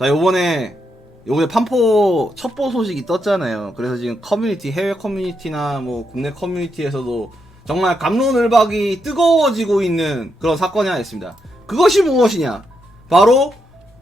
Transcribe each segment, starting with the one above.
자, 요번에, 요번에 판포 첩보 소식이 떴잖아요. 그래서 지금 커뮤니티, 해외 커뮤니티나 뭐 국내 커뮤니티에서도 정말 감론을박이 뜨거워지고 있는 그런 사건이 하나 있습니다. 그것이 무엇이냐? 바로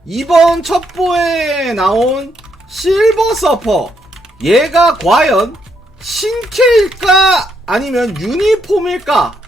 이번 첩보에 나온 실버 서퍼. 얘가 과연 신캐일까? 아니면 유니폼일까?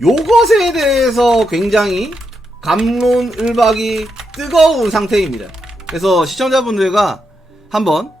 요것에 대해서 굉장히 감론을박이 뜨거운 상태입니다. 그래서 시청자분들과 한번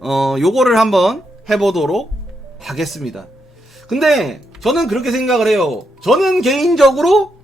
어 요거를 한번 해보도록 하겠습니다. 근데 저는 그렇게 생각을 해요. 저는 개인적으로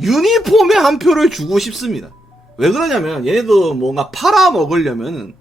유니폼에 한 표를 주고 싶습니다. 왜 그러냐면 얘네도 뭔가 팔아 먹으려면은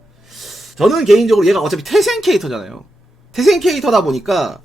저는 개인적으로 얘가 어차피 태생 캐릭터잖아요. 태생 캐릭터다 보니까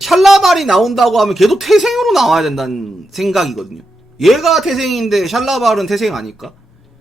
샬라발이 나온다고 하면 걔도 태생으로 나와야 된다는 생각이거든요. 얘가 태생인데 샬라발은 태생 아닐까?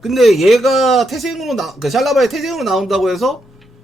근데 얘가 태생으로 나, 그 샬라발이 태생으로 나온다고 해서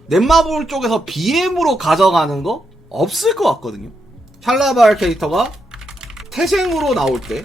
넷마블 쪽에서 BM으로 가져가는 거 없을 것 같거든요. 샬라발 캐릭터가 태생으로 나올 때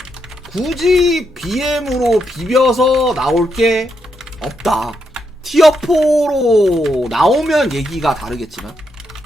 굳이 BM으로 비벼서 나올 게 없다. 티어4로 나오면 얘기가 다르겠지만.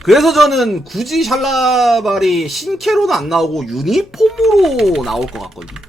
그래서 저는 굳이 샬라발이 신캐로는 안 나오고 유니폼으로 나올 것 같거든요.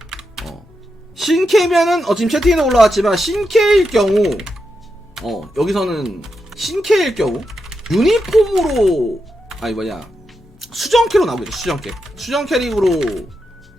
어. 신캐면은, 어, 지금 채팅에 올라왔지만, 신캐일 경우, 어, 여기서는 신캐일 경우, 유니폼으로, 아니, 뭐냐, 수정캐로 나오겠죠, 수정캐. 수정 캐릭으로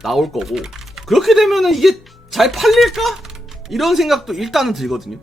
나올 거고, 그렇게 되면은 이게 잘 팔릴까? 이런 생각도 일단은 들거든요.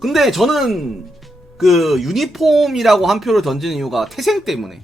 근데 저는 그 유니폼이라고 한 표를 던지는 이유가 태생 때문에.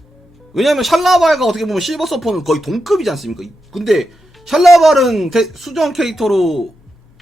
왜냐면 샬라발과 어떻게 보면 실버 서퍼는 거의 동급이지 않습니까? 근데 샬라발은 태- 수정 캐릭터로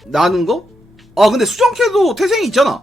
나는 거? 아 근데 수정 캐도 태생이 있잖아.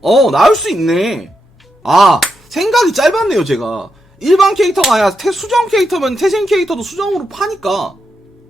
어 나올 수 있네. 아 생각이 짧았네요 제가. 일반 캐릭터가 아니라 태- 수정 캐릭터면 태생 캐릭터도 수정으로 파니까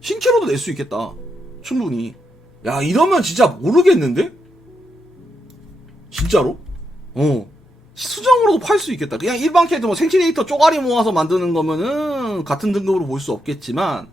신캐로도 낼 수 있겠다. 충분히. 야 이러면 진짜 모르겠는데? 진짜로? 어. 수정으로도 팔 수 있겠다. 그냥 일반 캐릭터 뭐 생키레이터 쪼가리 모아서 만드는 거면은 같은 등급으로 볼 수 없겠지만,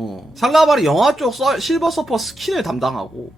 어. 살라발이 영화 쪽 서- 실버 서퍼 스킨을 담당하고,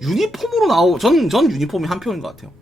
유니폼으로 나오, 전, 전 유니폼이 한 표인 것 같아요.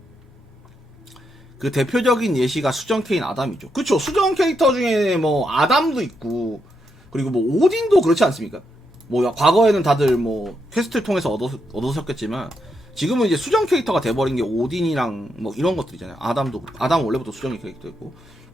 그 대표적인 예시가 수정 캐인 아담이죠. 그쵸. 수정 캐릭터 중에 뭐 아담도 있고, 그리고 뭐 오딘도 그렇지 않습니까? 뭐 과거에는 다들 뭐 퀘스트를 통해서 얻어, 얻으셨겠지만, 지금은 이제 수정 캐릭터가 돼버린 게 오딘이랑 뭐 이런 것들이잖아요. 아담도. 아담 원래부터 수정 캐릭터였고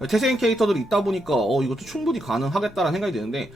태생 캐릭터들이 있다 보니까 어 이것도 충분히 가능하겠다라는 생각이 드는데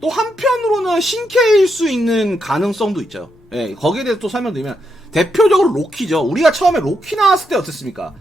또 한편으로는 신캐일 수 있는 가능성도 있죠. 예, 거기에 대해서 또 설명드리면 대표적으로 로키죠. 우리가 처음에 로키 나왔을 때 어땠습니까?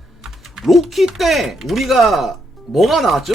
로키 때 우리가 뭐가 나왔죠?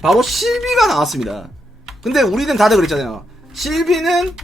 바로 실비가 나왔습니다. 근데 우리는 다들 그랬잖아요. 실비는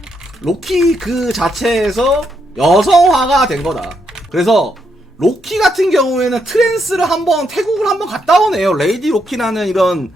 로키 그 자체에서 여성화가 된 거다. 그래서 로키 같은 경우에는 트랜스를 한번 태국을 한번 갔다 오네요. 레이디 로키라는 이런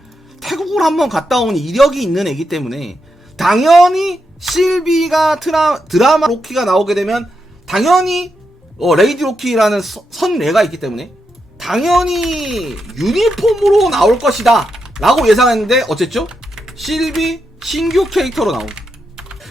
태국을 한번 갔다 온 이력이 있는 애기 때문에 당연히 실비가 트라, 드라마 로키가 나오게 되면 당연히 어, 레이디 로키라는 서- 선례가 있기 때문에 당연히 유니폼으로 나올 것이다 라고 예상했는데 어쨌죠? 실비 신규 캐릭터로 나온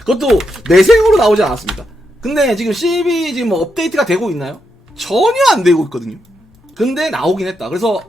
그것도 내생으로 나오지 않았습니다. 근데 지금 CB 지금 뭐 업데이트가 되고 있나요? 전혀 안 되고 있거든요. 근데 나오긴 했다. 그래서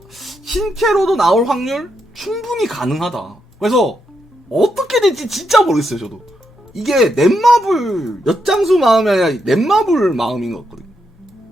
신캐로도 나올 확률 충분히 가능하다. 그래서 어떻게 될지 진짜 모르겠어요, 저도. 이게 넷마블 엿장수 마음이 아니라 넷마블 마음인 것 같거든요.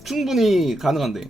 충분히 가능한데.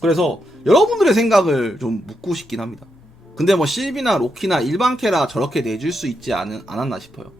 그래서 여러분들의 생각을 좀 묻고 싶긴 합니다. 근데 뭐 실비나 로키나 일반 캐라 저렇게 내줄 수 있지 않, 않았나 싶어요.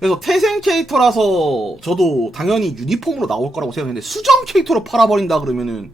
그래서 태생 캐릭터라서 저도 당연히 유니폼으로 나올 거라고 생각했는데 수정 캐릭터로 팔아버린다 그러면은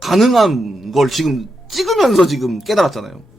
가능한 걸 지금 찍으면서 지금 깨달았잖아요.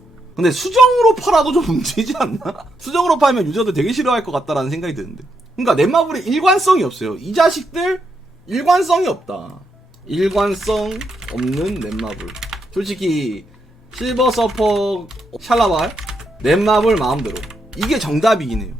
근데 수정으로 팔아도 좀 문제지 않나? 수정으로 팔면 유저들 되게 싫어할 것 같다라는 생각이 드는데. 그러니까 넷마블에 일관성이 없어요. 이 자식들 일관성이 없다. 일관성 없는 넷마블. 솔직히 실버 서퍼 샬라발 넷마블 마음대로 이게 정답이긴 해요.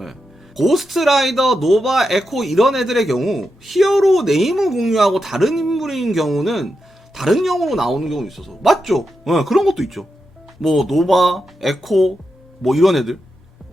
예. 고스트라이더, 노바, 에코 이런 애들의 경우 히어로 네임을 공유하고 다른 인물인 경우는 다른 경우로 나오는 경우도 있어서 맞죠? 예, 그런 것도 있죠. 뭐 노바, 에코 뭐 이런 애들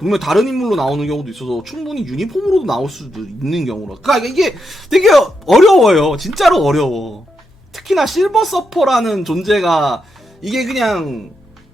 분명 다른 인물로 나오는 경우도 있어서 충분히 유니폼으로도 나올 수도 있는 경우라. 그러니까 이게 되게 어려워요. 진짜로 어려워. 특히나 실버 서퍼라는 존재가 이게 그냥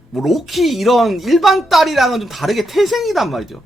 뭐 로키 이런 일반 딸이랑은 좀 다르게 태생이단 말이죠.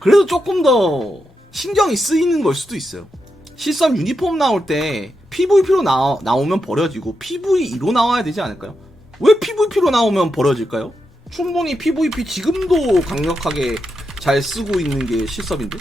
그래도 조금 더 신경이 쓰이는 걸 수도 있어요. 실험 유니폼 나올 때 PVP로 나, 나오면 버려지고 PVE로 나와야 되지 않을까요? 왜 PVP로 나오면 버려질까요? 충분히 PVP 지금도 강력하게 잘 쓰고 있는 게 실섭인데?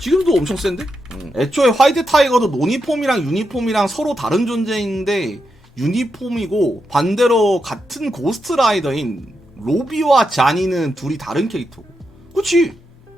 지금도 엄청 센데? 음. 애초에 화이트 타이거도 노니폼이랑 유니폼이랑 서로 다른 존재인데 유니폼이고 반대로 같은 고스트 라이더인 로비와 자니는 둘이 다른 캐릭터고 그치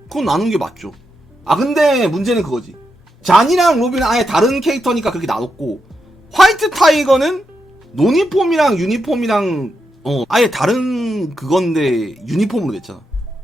그건 나눈 게 맞죠 아 근데 문제는 그거지 잔이랑 로비는 아예 다른 캐릭터니까 그렇게 나눴고 화이트 타이거는 노니폼이랑 유니폼이랑 어 아예 다른 그건데 유니폼으로 됐잖아.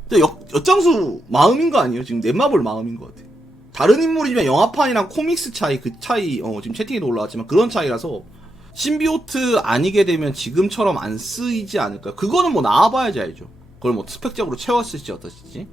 근데 역, 역장수 마음인 거 아니에요? 지금 넷마블 마음인 것 같아. 다른 인물이지만 영화판이랑 코믹스 차이 그 차이 어 지금 채팅에도 올라왔지만 그런 차이라서 신비오트 아니게 되면 지금처럼 안 쓰이지 않을까. 그거는 뭐 나와봐야지 알죠. 그걸 뭐 스펙적으로 채웠을지 어떠실지.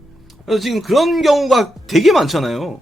그래서 지금 그런 경우가 되게 많잖아요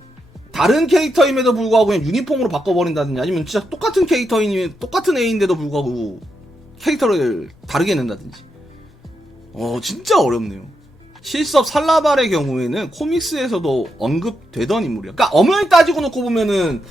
다른 캐릭터임에도 불구하고 그냥 유니폼으로 바꿔버린다든지 아니면 진짜 똑같은 캐릭터인 똑같은 애인데도 불구하고 캐릭터를 다르게 낸다든지. 어 진짜 어렵네요. 실섭 살라발의 경우에는 코믹스에서도 언급되던 인물이야. 그러니까 엄연히 따지고 놓고 보면은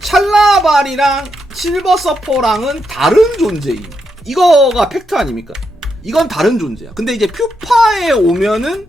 샬라발이랑 실버 서퍼랑은 다른 존재임. 이거가 팩트 아닙니까? 이건 다른 존재야. 근데 이제 퓨파에 오면은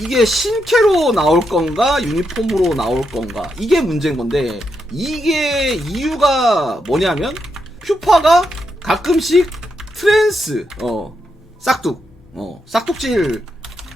이게 신캐로 나올 건가 유니폼으로 나올 건가? 이게 문제인 건데 이게 이유가 뭐냐면 퓨파가 가끔씩 트랜스 어 싹둑 어 싹둑질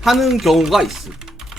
하는 경우가 있어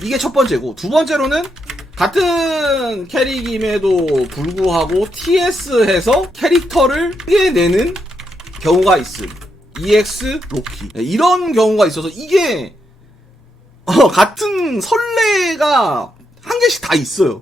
이게 첫 번째고 두 번째로는 같은 캐릭임에도 불구하고 TS해서 캐릭터를 크게 내는 경우가 있음. EX 로키. 네, 이런 경우가 있어서 이게 어, 같은 선례가 한 개씩 다 있어요.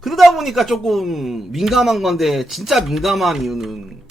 그러다 보니까 조금 민감한 건데 진짜 민감한 이유는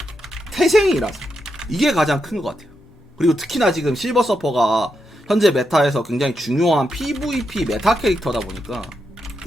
태생이라서 이게 가장 큰 것 같아요. 그리고 특히나 지금 실버 서퍼가 현재 메타에서 굉장히 중요한 PVP 메타 캐릭터다 보니까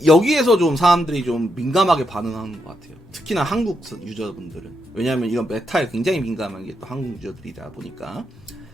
여기에서 좀 사람들이 좀 민감하게 반응하는 것 같아요. 특히나 한국 유저분들은 왜냐하면 이런 메타에 굉장히 민감한 게 또 한국 유저들이다 보니까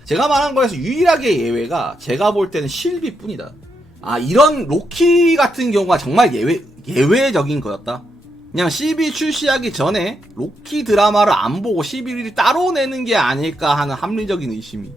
제가 말한 거에서 유일하게 예외가 제가 볼 때는 실비뿐이다. 아 이런 로키 같은 경우가 정말 예외 예외적인 거였다. 그냥 CB 출시하기 전에 로키 드라마를 안 보고 CB를 따로 내는 게 아닐까 하는 합리적인 의심이.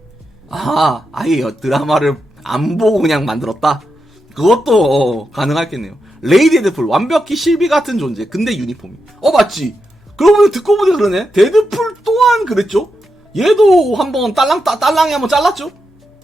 아 아예 드라마를 안 보고 그냥 만들었다. 그것도 어, 가능하겠네요. 레이디 데드풀 완벽히 실비 같은 존재. 근데 유니폼이. 어 맞지. 그러고 보니 듣고 보니 그러네. 데드풀 또한 그랬죠. 얘도 한번 딸랑 따, 딸랑이 한번 잘랐죠.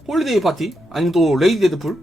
홀리데이 파티 아니면 또 레이디 데드풀.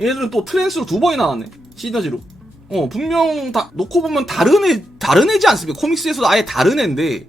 얘들은 또 트랜스로 두 번이 나왔네. 시너지로. 어 분명 다 놓고 보면 다른 애 다른 애지 않습니까? 코믹스에서도 아예 다른 애인데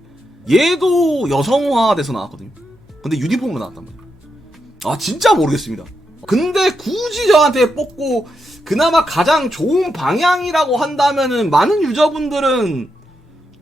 얘도 여성화 돼서 나왔거든요. 근데 유니폼으로 나왔단 말이에요. 아 진짜 모르겠습니다. 근데 굳이 저한테 뽑고 그나마 가장 좋은 방향이라고 한다면은 많은 유저분들은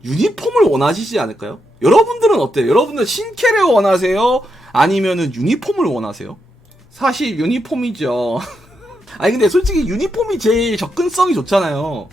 유니폼을 원하시지 않을까요? 여러분들은 어때요? 여러분들 신캐를 원하세요? 아니면은 유니폼을 원하세요? 사실 유니폼이죠. 아니 근데 솔직히 유니폼이 제일 접근성이 좋잖아요.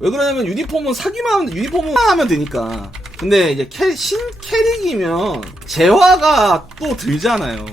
왜 그러냐면 유니폼은 사기만 하면 유니폼은 하면 되니까. 근데 이제 캐, 신 캐릭이면 재화가 또 들잖아요.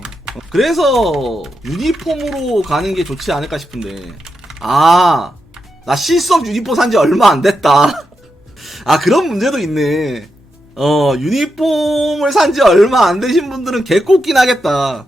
그래서 유니폼으로 가는 게 좋지 않을까 싶은데. 아, 나 실수업 유니폼 산지 얼마 안 됐다. 아, 그런 문제도 있네. 어, 유니폼을 산 지 얼마 안 되신 분들은 개꼽긴 하겠다.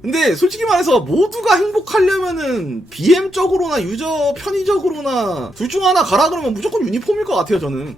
근데 솔직히 말해서 모두가 행복하려면은 BM적으로나 유저 편의적으로나 둘 중 하나 가라 그러면 무조건 유니폼일 것 같아요, 저는.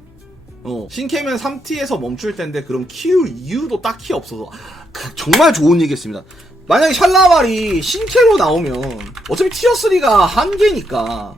어, 신캐면 3T에서 멈출 텐데 그럼 키울 이유도 딱히 없어서 그, 정말 좋은 얘기였습니다. 만약에 샬라발이 신캐로 나오면 어차피 티어3가 한계니까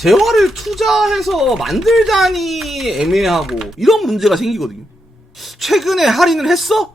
재화를 투자해서 만들자니 애매하고 이런 문제가 생기거든요. 최근에 할인을 했어?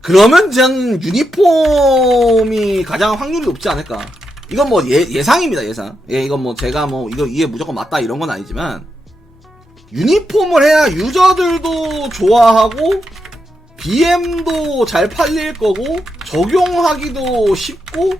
그러면 전 유니폼이 가장 확률이 높지 않을까. 이건 뭐 예, 예상입니다, 예상. 예, 이건 뭐 제가 뭐 이거 이게 무조건 맞다 이런 건 아니지만 유니폼을 해야 유저들도 좋아하고 BM도 잘 팔릴 거고 적용하기도 쉽고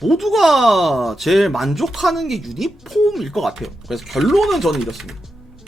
모두가 제일 만족하는 게 유니폼일 것 같아요. 그래서 결론은 저는 이렇습니다.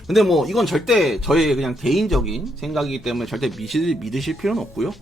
근데 뭐 이건 절대 저의 그냥 개인적인 생각이기 때문에 절대 미실, 믿으실 필요는 없고요.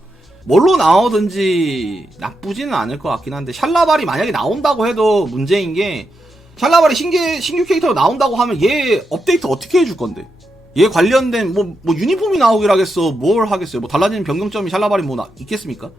뭘로 나오든지 나쁘지는 않을 것 같긴 한데 샬라발이 만약에 나온다고 해도 문제인 게 샬라발이 신규, 신규 캐릭터로 나온다고 하면 얘 업데이트 어떻게 해줄 건데? 얘 관련된 뭐, 뭐 유니폼이 나오길 하겠어 뭘 하겠어요 뭐 달라지는 변경점이 샬라발이 뭐 나, 있겠습니까?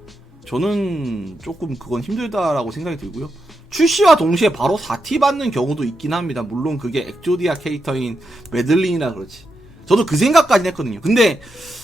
저는 조금 그건 힘들다라고 생각이 들고요. 출시와 동시에 바로 4T 받는 경우도 있긴 합니다. 물론 그게 엑조디아 캐릭터인 메들린이라 그렇지. 저도 그 생각까지 했거든요. 근데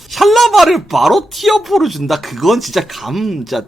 샬라발을 바로 티어4를 준다? 그건 진짜 감 진짜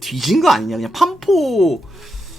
뒤진 거 아니냐. 그냥 판포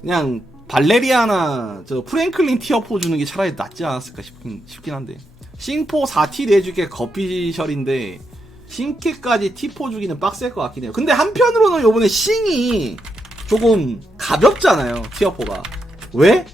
그냥 발레리아나 저 프랭클린 티어4 주는 게 차라리 낫지 않았을까 싶긴, 싶긴 한데. 싱포 4T 내주게 거피셜인데 싱케까지 T4 주기는 빡셀 것 같긴 해요. 근데 한편으로는 요번에 싱이 조금 가볍잖아요 티어4가. 왜?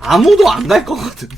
아무도 안 갈 거거든.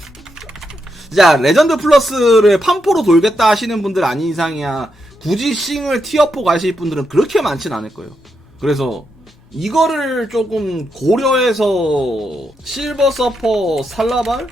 자 레전드 플러스를 판포로 돌겠다 하시는 분들 아닌 이상이야 굳이 싱을 티어4 가실 분들은 그렇게 많진 않을 거예요. 그래서 이거를 조금 고려해서 실버 서퍼 살라발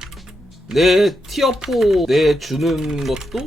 내 티어4 내 주는 것도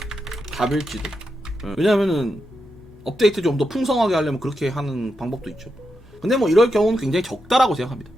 답일지도. 예, 왜냐면은 업데이트 좀 더 풍성하게 하려면 그렇게 하는 방법도 있죠. 근데 뭐 이럴 경우는 굉장히 적다라고 생각합니다.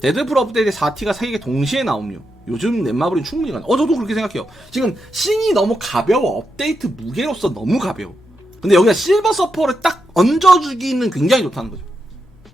데드풀 업데이트 4T가 3개 동시에 나옴요. 요즘 넷마블이 충분히 가능. 어 저도 그렇게 생각해요. 지금 싱이 너무 가벼워. 업데이트 무게로서 너무 가벼워. 근데 여기다 실버 서퍼를 딱 얹어주기는 굉장히 좋다는 거죠.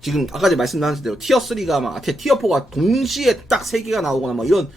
지금 아까 말씀 나눴을 대로 티어 3가 막 앞에 티어 4가 동시에 딱 3개가 나오거나 막 이런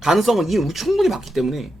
가능성은 이미 충분히 봤기 때문에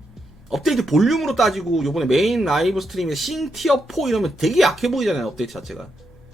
업데이트 볼륨으로 따지고 요번에 메인 라이브 스트림에 싱 티어 4 이러면 되게 약해 보이잖아요 업데이트 자체가.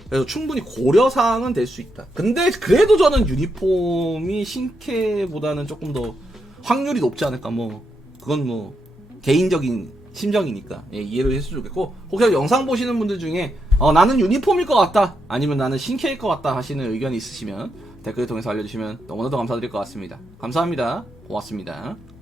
그래서 충분히 고려사항은 될 수 있다. 근데 그래도 저는 유니폼이 신캐보다는 조금 더 확률이 높지 않을까. 뭐 그건 뭐 개인적인 심정이니까. 예, 이해를 했으면 좋겠고. 혹시 영상 보시는 분들 중에 어, 나는 유니폼일 것 같다. 아니면 나는 신캐일 것 같다 하시는 의견이 있으시면 댓글 통해서 알려주시면 너무나도 감사드릴 것 같습니다. 감사합니다. 고맙습니다